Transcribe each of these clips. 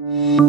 Hello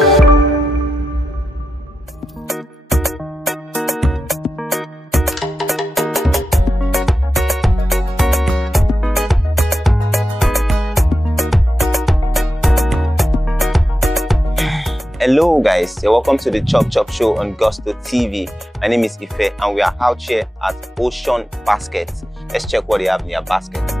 guys, welcome to the Chop Chop Show on Gusto TV. My name is Ife and we are out here at Ocean Basket. Let's check what they have in their basket.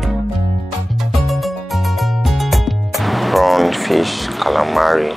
Fish, calamari.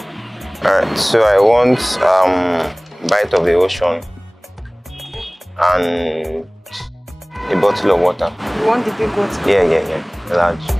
Alright, so I want um, bite of the ocean and a bottle of water. You want the big water? Yeah, yeah, yeah, large.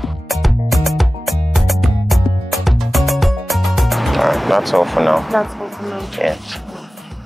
Alright, that's all for now. That's all for now. Yeah.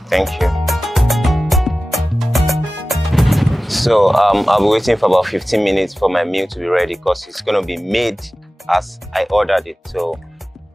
Thank you. So um, I'll be waiting for about 15 minutes for my meal to be ready because it's going to be made as I ordered it. So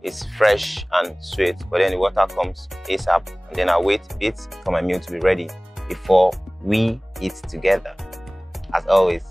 it's fresh and sweet, but then the water comes ASAP. And then I'll wait a bit for my meal to be ready before we eat together. As always.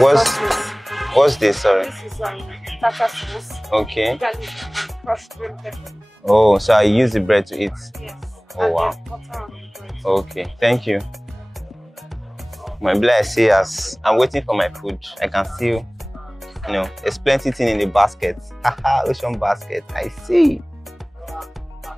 What's what's this? Sorry. This is um, tartar sauce, Okay. Garlic, and crushed pepper. Oh, so I use the bread to eat. Yes. Oh, wow. there's butter on the bread. Okay, thank you. My blood see as I'm waiting for my food. I can see, you know, there's plenty thing in the basket. Haha, ocean basket. I see.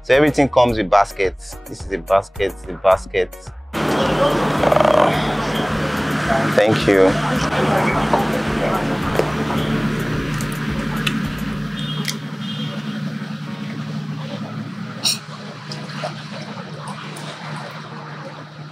So everything comes with baskets. This is the basket, the basket. Uh, thank you.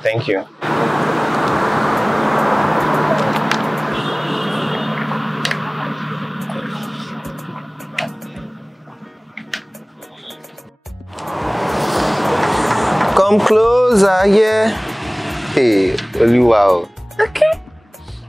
Thank you. Come closer, ah, yeah. Hey, Oluwa. Okay.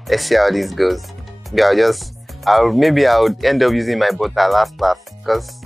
Let's see how this goes. Maybe I'll just, I'll maybe I'll end up using my butter last last because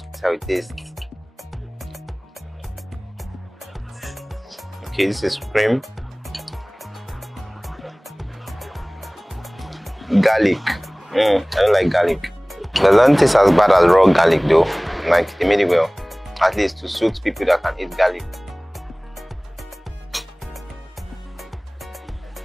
that's how it tastes. This is cream. Garlic. Mm, I don't like garlic. Doesn't taste as bad as raw garlic though. Like they made it well. At least to suit people that can eat garlic.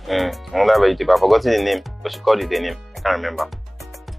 Mm, another vegetable. I've forgotten the name, but she called it the name. I can't remember.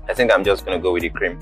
I think I'm just gonna go with the cream.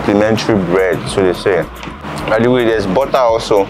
Complimentary bread, so they say. By the way, there's butter also.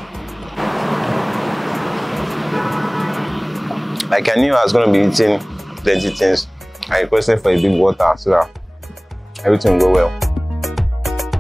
Like I knew I was gonna be eating plenty things. I requested for a big water so that everything will go well.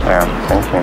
Yeah, thank you.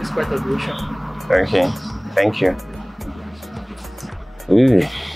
It's quite a ocean. Okay, thank you. Ooh.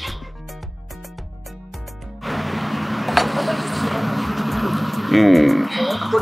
Mm.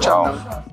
Wow.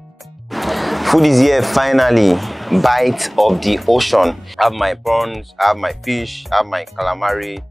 Food is here finally. Bite of the ocean. I have my prawns, I have my fish, I have my calamari,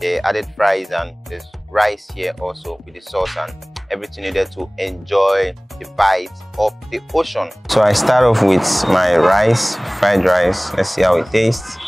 the added fries, and there's rice here also with the sauce and everything needed to enjoy the bite of the ocean. So I start off with my rice, fried rice. Let's see how it tastes.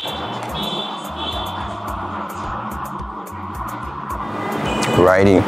Righty.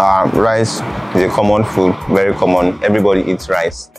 Uh, rice is a common food, very common. Everybody eats rice.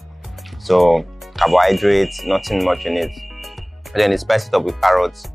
So carbohydrates, nothing much in it. Then they spice it up with carrots,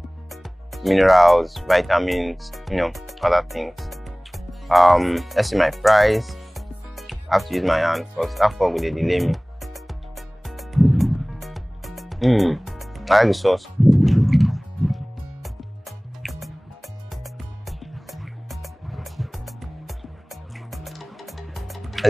minerals, vitamins, you know, other things. Um, let's see my fries. I have to use my hand first. One will delay me. Mmm, I like the sauce.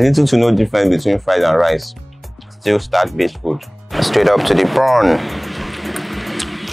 Little to no difference between fries and rice. Still starch-based food. Straight up to the prawn.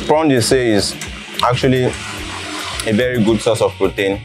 Prawn, they say, is actually a very good source of protein.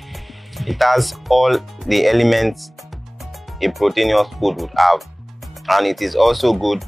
It has all the elements a proteinous food would have. and it is also good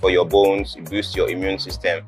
for your bones it boosts your immune system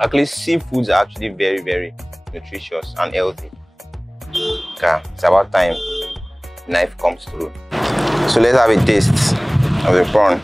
actually seafoods are actually very very nutritious and healthy okay it's about time knife comes through so let's have a taste of the prawn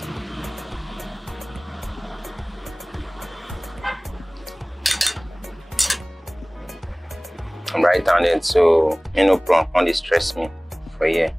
I'm right-handed, so you know prawn can't stress me for year.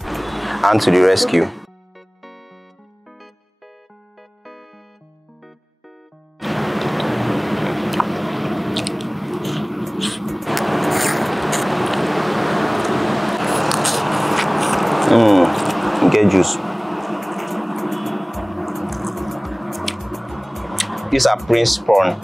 And to the rescue. Mmm, get juice. These are prince prawn.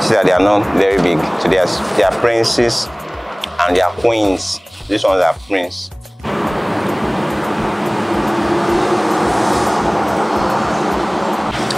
See that they are not very big. So they are, they are princes and they are queens. These ones are prince.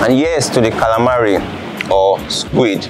And yes, to the calamari or squid.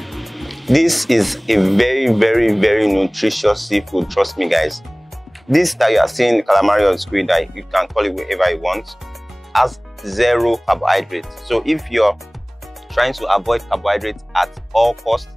This is a very, very, very nutritious seafood. Trust me, guys. This that you are seeing, calamari or squid, that you can call it whatever you want, has zero carbohydrates. So if you're trying to avoid carbohydrates at all costs,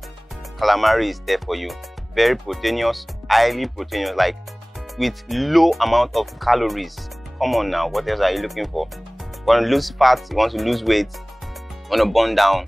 calamari is there for you. Very proteinous, highly proteinous, like with low amount of calories. Come on now, what else are you looking for? You want to lose fat, you want to lose weight, you want to burn down,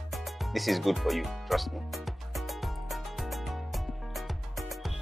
this is good for you, trust me.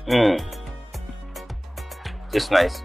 Mmm. Just nice.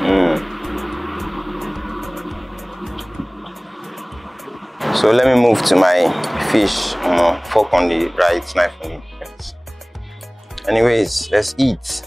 Mmm. So let me move to my fish, fork on the right, knife on the left. Anyways, let's eat.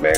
Man.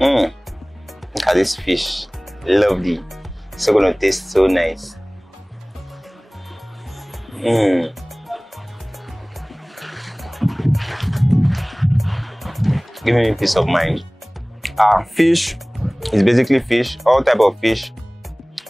Mmm. Look at this fish. Lovely. So gonna taste so nice. Mmm. Give me peace of mind. Uh, fish is basically fish. All type of fish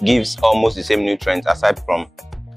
gives almost the same nutrients aside from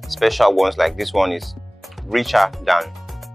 special ones like this one is richer than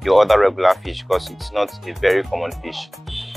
your other regular fish because it's not a very common fish.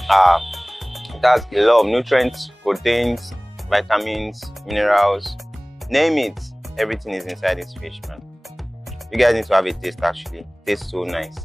Uh, it has a lot of nutrients, proteins, vitamins, minerals, name it, everything is inside this fish, man. You guys need to have a taste actually. It tastes so nice.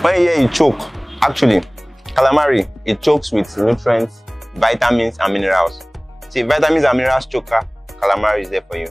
When you choke, actually, calamari, it chokes with nutrients, vitamins and minerals. See, vitamins and minerals choker, calamari is there for you.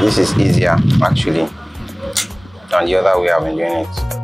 This is easier actually than the other way I've been doing it.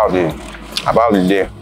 Of the about the day.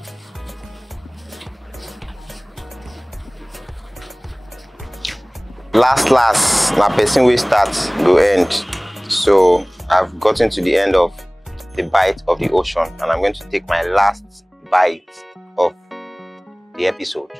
Last last na person wey start go end. So i've gotten to the end of the bite of the ocean and i'm going to take my last bite of the episode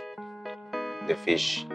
the fish.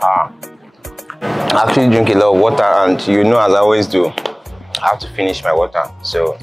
Ah. I actually drink a lot of water and you know as i always do i have to finish my water. So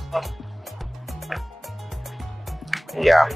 yeah.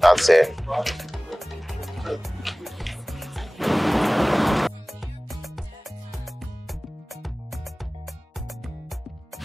That's it.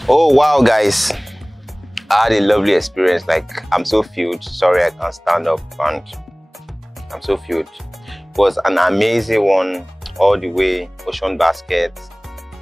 Oh wow guys. I had a lovely experience. Like i'm so filled. Sorry i can't stand up and i'm so filled. It was an amazing one all the way ocean basket.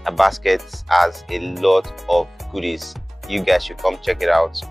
A basket has a lot of goodies. You guys should come check it out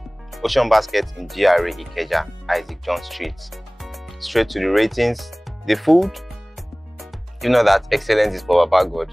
Ocean Basket in GRA Ikeja, Isaac John Street. Straight to the ratings. The food, you know that excellence is for Baba God.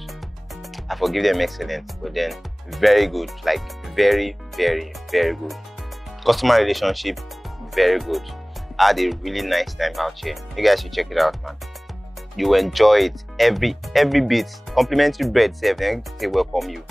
I forgive them excellence, but then very good. Like very, very, very good. Customer relationship, very good. I had a really nice time out here. You guys should check it out, man. You enjoy it every every bit. Complimentary bread, save. Then they welcome you.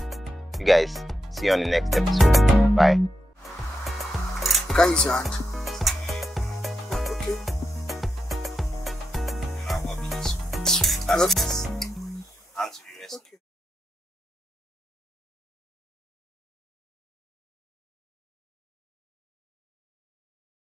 You guys see you on the next episode. Bye. You can't use your hand. Okay. That's Okay. Answer the rest. Okay.